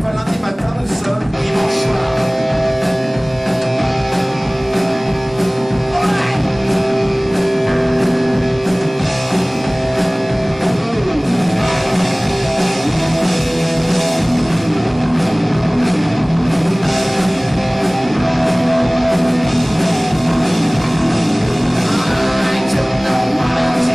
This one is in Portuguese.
vai lá tem